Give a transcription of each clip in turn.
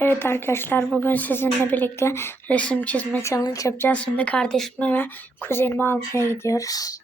Evet arkadaşlar bugün sizinle birlikte resim çizme challenge yapacağız. Şimdi kardeşimi ve kuzenimi almaya gidiyoruz.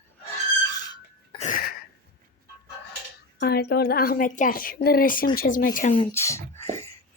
Evet orada Ahmet gel. Şimdi resim çizme challenge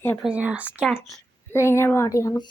yapacağız. Gel. Zeynep arayalım.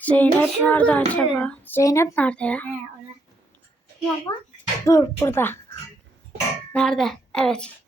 Zeynep nerede acaba? Zeynep nerede ya? Dur burada. Nerede? Evet.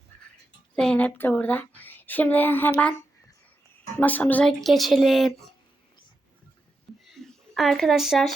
Zeynep de burada. Şimdi hemen masamıza geçelim. Arkadaşlar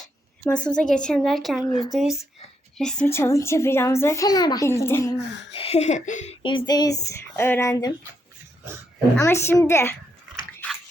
masamıza geçen derken yüzde yüz resim challenge yapacağımızı bildim. Yüzde yüz öğrendim. Ama şimdi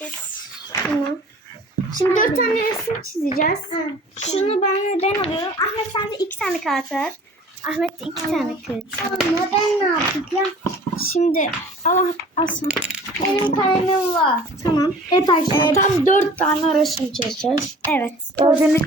biz şunu Şimdi dört tane resim çizeceğiz. Şunu ben ben alıyorum. Ahmet sen de iki tane kağıt ver. Ahmet de iki tane kağıt. Anne ben ne yapacağım? Şimdi al al sen. Benim kalemim var. Tamam. Evet arkadaşlar tam dört tane resim çizeceğiz. Evet.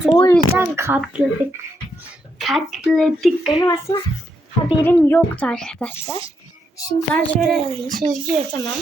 O yüzden katladık. Katladık. Benim aslında haberim yoktu arkadaşlar. Şimdi Ben şöyle şöyle çizgi tamam.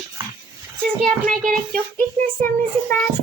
Çizgi yapmaya gerek yok. İlk nesnemizi ben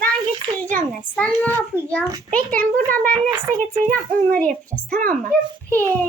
ben getireceğim nesne. Ben ne yapacağım? Bekleyin buradan ben nesne getireceğim. Onları yapacağız. Tamam mı? Peki.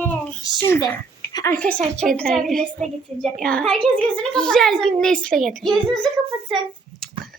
Şimdi arkadaşlar çok Evet, güzel bir nesne getireceğim. Ya. Herkes gözünü kapatsın. güzel bir nesle getir. Gözünüzü kapatın.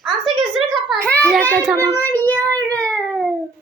Amsa gözünü kapat. Bir dakika tamam. biliyorum.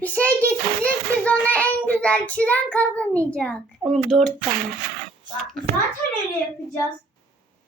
Bir şey getirecek biz ona en güzel çizen kazanacak. Oğlum dört tane. Zaten öyle yapacağız.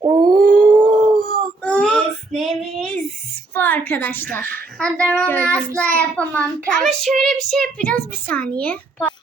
Oo. Nesnemiz bu arkadaşlar. Ha, ben onu Gördüğünüz asla gibi. yapamam. Ama şöyle bir şey yapacağız bir saniye.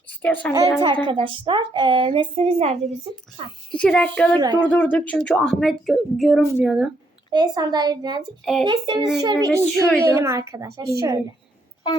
İstiyorsan Evet biraz da- arkadaşlar. E, nesnemiz nerede bizim? Ha. İki dakikalık Şuraya. durdurduk çünkü Ahmet gö- görünmüyordu. Ve sandalye dinlendik. Evet, Nesnemizi şöyle bir nesnemiz şuydu. inceleyelim arkadaşlar. İnceleyelim. Şöyle.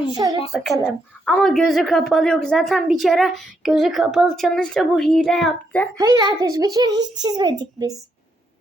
Ben de. Şöyle Bakalım. Ama gözü kapalı yok. Zaten bir kere gözü kapalı challenge'da bu hile yaptı. Hayır arkadaşlar bir kere hiç çizmedik biz.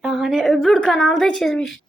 Ya hani öbür kanalda çizmiş.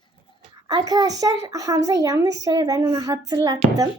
Arkadaşlar Hamza yanlış söyle ben ona hatırlattım.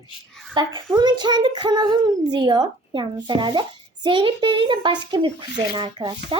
Bak bunun kendi kanalın diyor. Yalnız herhalde. Zeynep Beri de başka bir kuzeni arkadaşlar.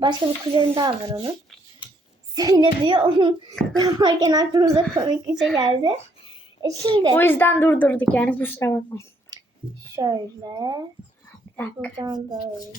Başka bir kuzeni daha var onun. Zeynep diyor onun yaparken aklımıza komik bir şey geldi. E şimdi O yüzden durdurduk yani kusura bakmayın. şöyle Bir dakika. buradan böyle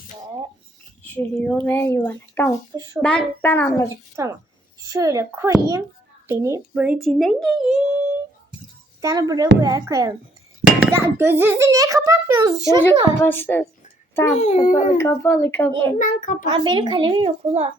Küçülüyor ve yuvarlak. Tamam. Şu- Ben ben anladım. Tamam. Şöyle koyayım. Beni böyle içinden gelin. Bir tane buraya buraya koyalım. Ya gözünüzü niye kapatmıyorsunuz? Şurada. kapatsın. Tamam kapalı kapalı kapalı. Ben kapattım. benim kalemim yok ula.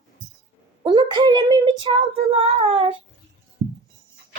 Ula kalemimi çaldılar.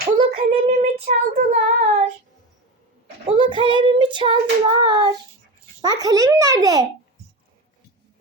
Ula kalemimi çaldılar. Ula kalemimi çaldılar. Lan kalemim nerede?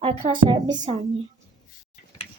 Arkadaşlar bir saniye.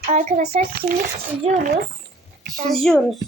Arkadaşlar şimdi çiziyoruz. Çiziyoruz.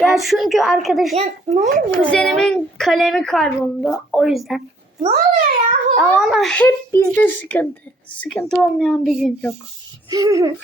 Ya çünkü arkadaş Ya ne oluyor? ya? kuzenimin kalemi kayboldu. O yüzden. Ne oluyor ya? Ama hep bizde sıkıntı. Sıkıntı olmayan bir gün yok.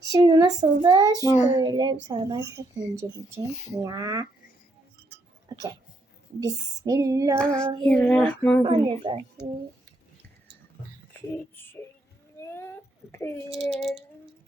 Şimdi nasıldı? Şöyle bir saniye ben çok inceleyeceğim. Ya. Okey. Bismillahirrahmanirrahim.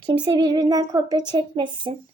Kimse birbirinden kopya çekmesin.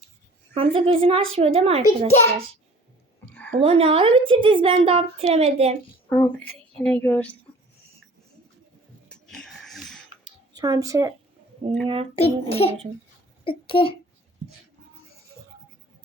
Hamza gözünü açmıyor değil mi arkadaşlar? Ulan ne ara bitirdiniz ben daha bitiremedim. Ama bir şey yine görsün. Şu an bir şey... Bitti. Bitti.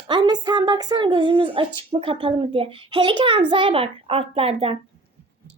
Anne sen baksana gözümüz açık mı kapalı mı diye. Hele ki Hamza'ya bak altlardan.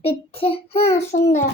Bitti. Ha şunu da.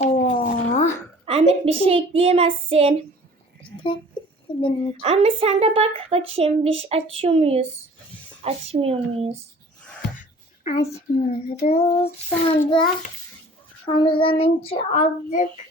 Oo. Ahmet bir şey ekleyemezsin. Anne sen de bak bakayım bir şey açıyor muyuz? Açmıyor muyuz? Açmıyoruz. Sonra Hamza'nın içi azıcık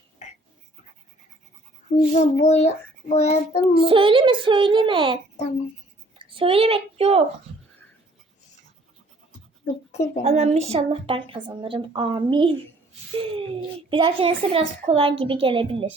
Hamza boya, boyadı mı? Söyleme söyleme. Tamam. Söylemek yok. Bitti benim. Allah'ım inşallah ben kazanırım. Amin. Bir dahaki biraz kolay gibi gelebilir.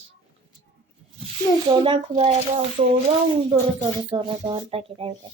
Zordan kolaya da zordan zora zora zora zora da gelebilir.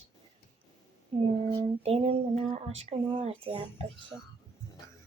Hmm, benim buna aşkım ne vardı ya bakayım.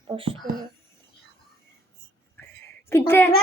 Boşluğu. Bitti.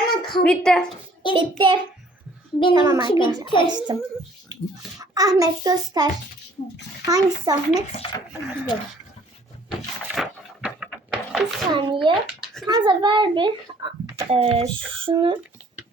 Bitti. Bitti. Tamam arkadaşlar, bitti. açtım. Ahmet göster. Hangisi Ahmet? Bir saniye. Hamza ver bir. Ee, şunu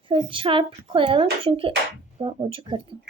şöyle çarpıp koyalım çünkü ben ucu kırdım.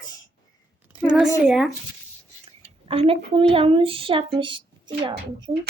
Nasıl ya? Ahmet bunu yanlış yapmıştı ya. Ucunu?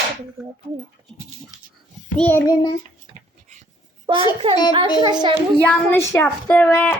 Diğerini. Bu arka- arkadaşlar bu Yanlış yaptı ve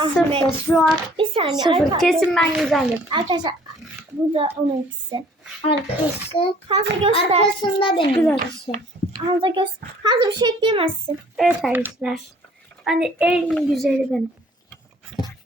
Ahmet. sıfır. Şu an bir saniye. sıfır. arka- Kesin ben güzel yaptım. Arkadaşlar bu da onunkisi. Arkası. Hamza göster. Arkasında benim. Güzel. Hamza göster. Hamza bir şey ekleyemezsin. Evet arkadaşlar. Hani en güzeli benim.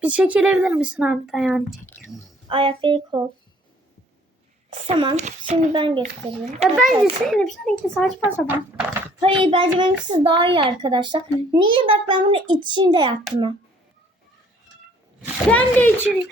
Bir çekilebilir misin Ahmet ayağını çek. Ayak ve kol. Tamam. Şimdi ben göstereyim. Ya bence senin seninki saçma sapan. Hayır bence benimkisi daha iyi arkadaşlar. Niye bak ben bunu içinde yaptım ha. Ben de için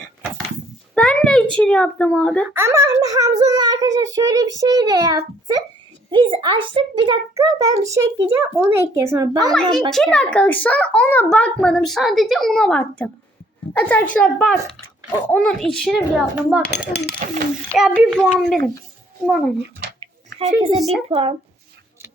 ben de için yaptım abi. Ama Hamza'nın arkadaşlar şöyle bir şey de yaptı. Açtık bir dakika ben bir şey ekleyeceğim onu ekleyeceğim sonra. Ama iki bak- dakika sonra ona bakmadım. Sadece ona baktım. Evet arkadaşlar bak. o- Onun içini bile yaptım bak. Ya bir puan benim. Bana ne? Herkese Çünkü bir puan.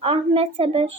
Ahmet'e beş.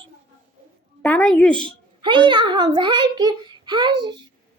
Bana 100. Hayır Hamza her gün her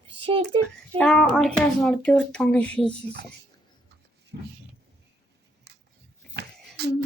şeyde Ya arkadaşlar 4 tane şey çizeceğiz.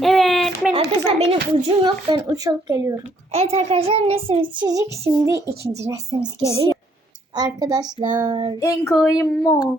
Evet benim Arkadaşlar benim ucum yok. Ben uç alıp geliyorum. Evet arkadaşlar nesnemiz çizik. Şimdi ikinci nesnemiz geliyor. Arkadaşlar en kolayım mı?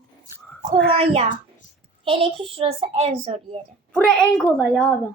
kolonya. Hele ki şurası en zor yeri. Bura en kolay abi.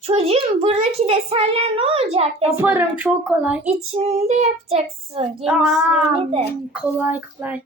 Çocuğum buradaki desenler ne olacak? Yaparım çok kolay. İçinde yapacaksın. Aa, Genişliğini de. kolay kolay.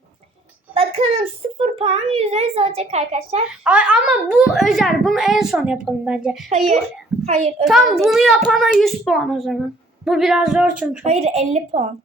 Bakalım sıfır puan yüzde yüz alacak arkadaşlar. Ay, ama bu özel. Bunu en son yapalım bence. Hayır. Hayır. Tam bunu değil. yapana 100 puan o zaman. Bu biraz zor çünkü. Hayır 50 puan.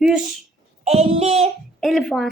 100. 50. 50 puan.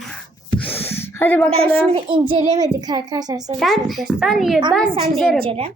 Hadi Ben bakalım. şimdi incelemedik arkadaşlar. Size Ben ben iyi Ama ben sen de çizerim. incele.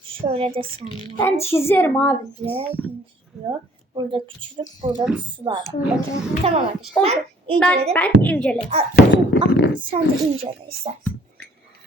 Şöyle desenler. Ben çizerim abi. Böyle genişliyor. Burada küçülüp burada da sular var. Bakın. Tamam arkadaşlar. Ben Ben inceledim. ben inceledim. Ah, sen de incele istersen.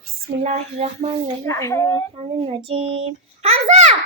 Bismillahirrahmanirrahim. Bismillahirrahmanirrahim. Hamza!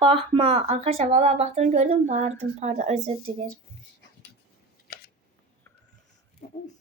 Bakma. Arkadaşlar vallahi baktığını gördüm bağırdım pardon özür dilerim.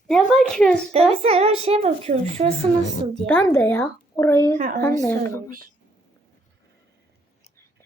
Ne bakıyorsun? Ben bir saniye şeye bakıyorum. Şurası nasıl diye. Ben de ya. Orayı Ha, ben öyle de yapamam. söylemiş.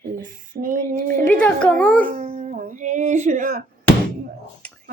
Bismillah. Bir dakika lan.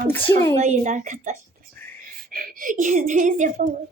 İçine Kafayı yedi arkadaşlar. Yüzde yüz yapamadım.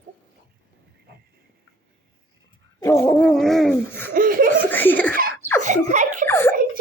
Arkadaşlar.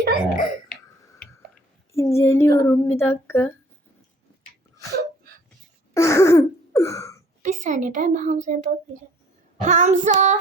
İnceliyorum bir dakika. Bir saniye ben Hamza'ya bakacağım. Hamza.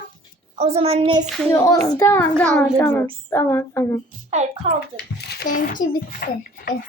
O zaman nesneyi Ya, o, tamam tamam tamam Kaldırıyoruz. tamam tamam. Hayır kaldır. Seninki bitti. Evet.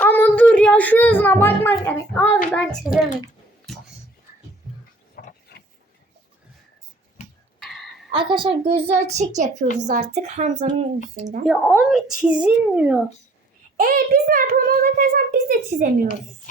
Ama dur ya şurasına bakmak gerek. Abi ben çizemedim. Arkadaşlar gözü açık yapıyoruz artık Hamza'nın yüzünden. Ya abi çizilmiyor. Ee biz ne yapalım bakarsan biz de çizemiyoruz.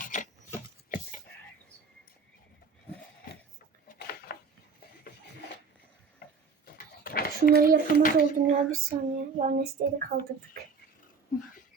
Şunları yapamaz oldum ya bir saniye. Ya nesneyi kaldırdık.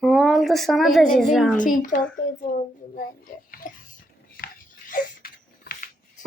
Ne oldu sana da ceza? Benimki çok kötü oldu bence.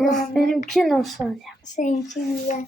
Of, Benimki nasıl olacak? Seninki güzel.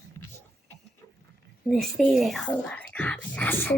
Nesneyi de kaldırdık abi. Nasıl?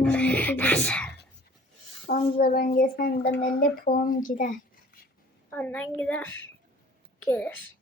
Güzel. Hamza bence senden 50 puan gider. Benden gider. Gelir.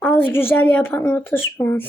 Az güzel yapan 30 puan.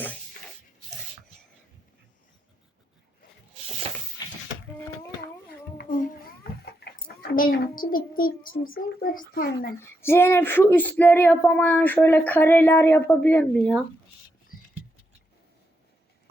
Benimki bitti. Kimseye göstermem. Zeynep şu üstleri yapamayan şöyle kareler yapabilir mi ya?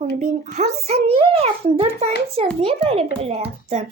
Onu bin... Hamza sen niye öyle yaptın? Dört tane çiz. Niye böyle böyle yaptın?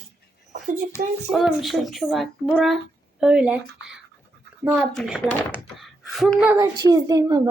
Kutucukların içine Oğlum şu, şu bak bura öyle. Ne yapmışlar? Şunda da çizdiğime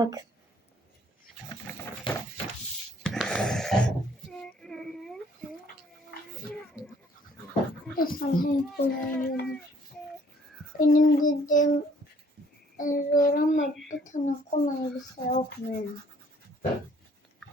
bak. Sana hep. Benim dediğim zor ama bir tane kolay bir şey mu?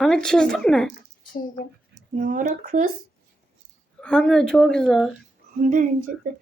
Onu çizdin mi? Çizdim. Ne ara kız? Hamza çok zor. Bence de.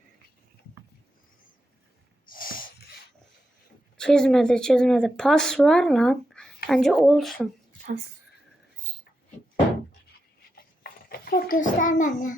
Çizmedi çizmedi. Pas var lan. Bence olsun. Pas. Çok göstermem ya.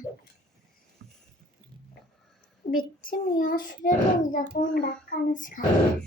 Bitti mi ya? Süre dolacak 10 dakikanız kaldı.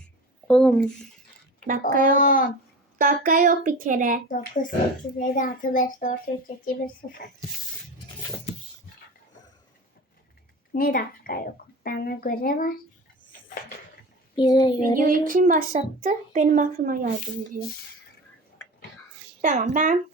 Oğlum Dakika yok. Dakika yok bir kere. 9, 8, 7, 6, 5, 4, 3, 2, 1, 0. Ne dakika yok? Bana göre var. bize göre. Videoyu kim başlattı? Benim aklıma geldi video. Tamam ben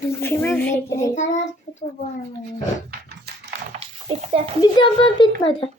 Kimin fikri? ne kadar kötü bu Bir daha bitmedi.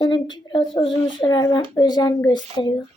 Benimki biraz uzun sürer. Ben özen gösteriyor.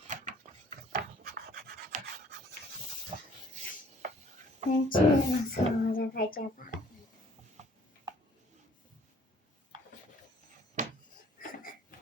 Benimki nasıl olacak acaba?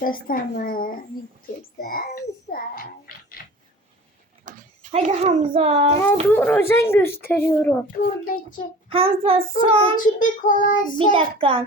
Gösterme. Güzel. Hadi Hamza. Aa, dur özen gösteriyorum. Buradaki, Hamza son bir kolay şey. bir dakika.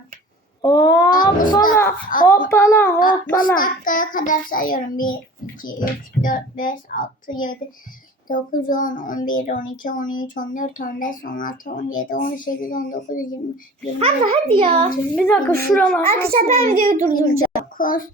Hoppala hoppala 60 hoppala. dakikaya kadar sayıyorum. 1, 2, 3, 4, 5, 6, 7, 9, 10, 11, 12, 13, 14, 15, 16, 17, 18, 19, 20, 21, Hamza hadi ya. Bir dakika şuralar. Arkadaşlar ben videoyu durduracağım. 29,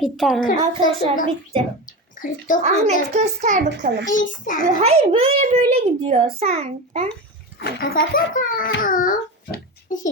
Bir tane. Arkadaşlar bitti. 49. Ahmet göster bakalım. İlk sen. Hayır böyle böyle gidiyor. Sen ben.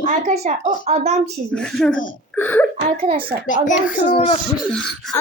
Arkadaşlar o adam çizmiş. Arkadaşlar adam çizmiş.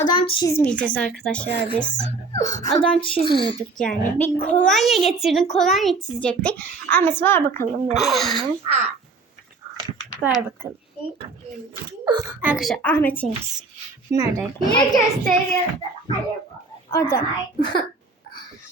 Adam çizmeyeceğiz arkadaşlar biz. Adam çizmiyorduk yani. Bir kolonya getirdin. Kolonya çizecektik. Ahmet ver bakalım resmini. Ver bakalım. Arkadaşlar Ahmet'inkisi. Nerede? Niye gösteriyorsun? Adam.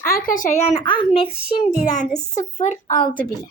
Arkadaşlar yani Ahmet şimdiden de sıfır aldı bile.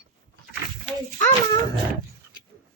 Ama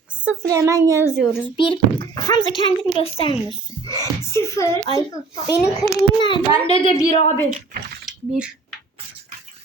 sıfır hemen yazıyoruz. Bir Hamza kendini göstermiyorsun. Sıfır. Ay benim kalemim nerede? Bende de bir abi. Bir.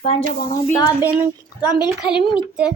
Bence bana bir. Daha benim daha benim kalemim gitti.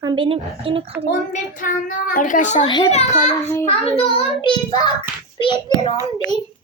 Ha benim yine kalemim. 11 tane var. Arkadaşlar hep kalem Hamza 11 bak. 1 1 11.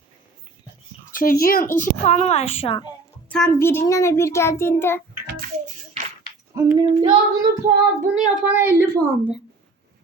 Çocuğum iki puanı var şu an. Tam birinden bir geldiğinde Ya bunu puan, bunu yapana 50 puandı.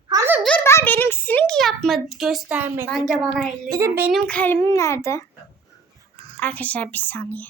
Hamza dur ben benimkisini ki yapmadı göstermedi. Bence bana 50. Bir de benim kalemim nerede? Arkadaşlar bir saniye.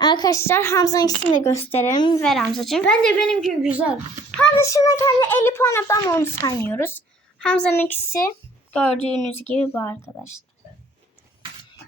Arkadaşlar Hamza'nın ikisini de gösterelim. Ver Hamzacığım. Bence benimki güzel. Hamza şimdi kendi 50 puan yaptı ama onu saymıyoruz. Hamza'nın ikisi gördüğünüz gibi bu arkadaşlar.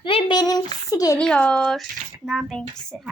Ve benimkisi geliyor. Ne benimkisi? Ha,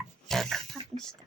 kapatmıştım.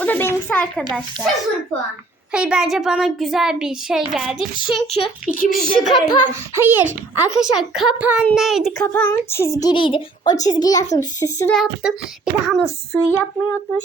Bu da benimkisi arkadaşlar. 0 puan. Hayır bence bana güzel bir şey geldi. Çünkü İkimiz şu kapa hayır arkadaşlar kapağın neydi? Kapağın çizgiliydi. O çizgiyi yaptım. Süsü de yaptım. Bir de Hamza suyu yapmayı unutmuş.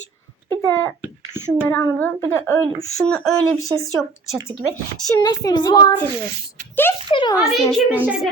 Bir de şunları anladım. Bir de öyle şunu öyle bir şeysi yok çatı gibi. Şimdi nesnemizi Var. getiriyoruz. Getiriyoruz Abi ikimiz de.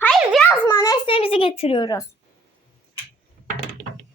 Hayır yazma nesnemizi getiriyoruz.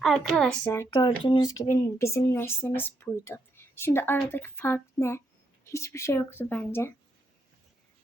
Arkadaşlar gördüğünüz gibi bizim nesnemiz buydu. Şimdi aradaki fark ne? Hiçbir şey yoktu bence.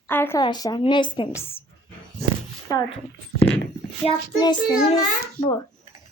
Arkadaşlar nesnemiz. Gördüğünüz. Yaptık Nesnemiz bu.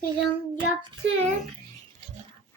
Plan yaptık.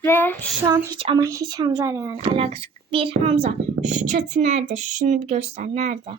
Ve şu an hiç ama hiç Hamza ile yani alakası yok. Bir Hamza şu çatı nerede? Şunu bir göster. Nerede?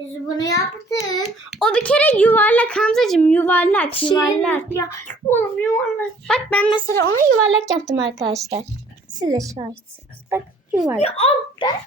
Biz bunu yaptık. O bir kere yuvarlak Hamzacığım yuvarlak yuvarlak. Ya oğlum yuvarlak. Bak ben mesela ona yuvarlak yaptım arkadaşlar. Siz de şahitsiniz. Bak yuvarlak. Abi ben.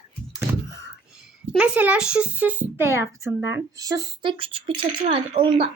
Mesela şu süs de yaptım ben. Şu süste küçük bir çatı vardı. Onu da,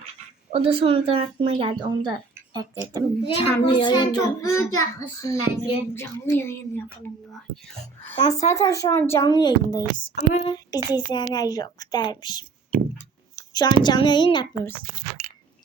o da sonradan aklıma geldi. Onu da ekledim. Zeynep bu sen çok büyük yapmışsın bence. Canlı yayın yapalım bari. Ben zaten şu an canlı yayındayız. Ama bizi izleyenler yok dermiş. Şu an canlı yayın yapmıyoruz.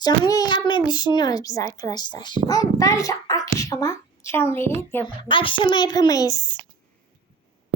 Canlı yayın yapmayı düşünüyoruz biz arkadaşlar. Ama belki akşama canlı yayın yaparız. Akşama yapamayız.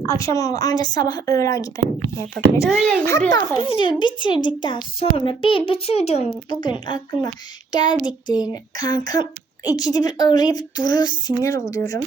Akşam oldu ancak sabah öğlen gibi yapabiliriz. Öyle gibi Hatta yaparız. bu videoyu bitirdikten sonra bir bütün videonun bugün aklıma geldiklerini kankam ikide bir arayıp duruyor sinir oluyorum.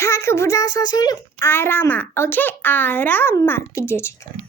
Kanka buradan sonra söyleyeyim arama. Okey arama. Video çekiyorum.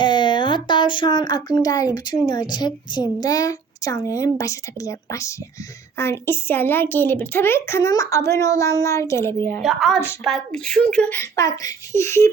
Ee, hatta şu an aklım geldi bütün videoyu çektiğimde canlı yayın başlatabilirim. Başlıyor. Yani isteyenler gelebilir. Tabii kanalıma abone olanlar gelebilir. Ya abi bak çünkü bak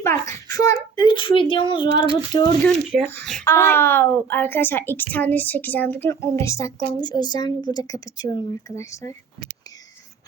bak şu an 3 videomuz var bu dördüncü. Aa, arkadaşlar iki tane çekeceğim. Bugün 15 dakika olmuş. O yüzden burada kapatıyorum arkadaşlar.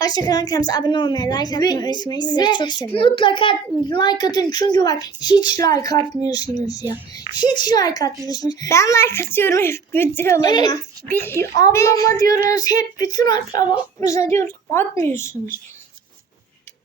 Hoşçakalın. Kanalımıza abone olmayı, like atmayı unutmayın. Ve çok seviyorum. mutlaka like atın çünkü bak hiç like atmıyorsunuz ya. Hiç like atmıyorsunuz. Ben like atıyorum hep videolarıma. Evet bir, ablama diyoruz hep bütün akrabamıza diyoruz atmıyorsunuz.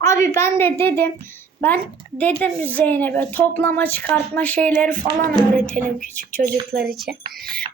Abi ben de dedim ben dedim Zeynep'e toplama çıkartma şeyleri falan öğretelim küçük çocuklar için.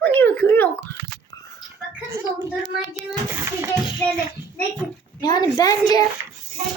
O diyor ki yok. Bakın dondurmacının içecekleri. Ne ki? Yani bence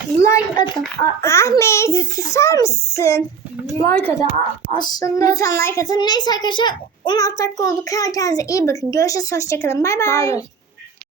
like atın. Ahmet susar mısın? like atın. Aslında Lütfen like atın. Neyse arkadaşlar 16 dakika oldu. Kendinize iyi bakın. Görüşürüz. Hoşçakalın. Bay bay.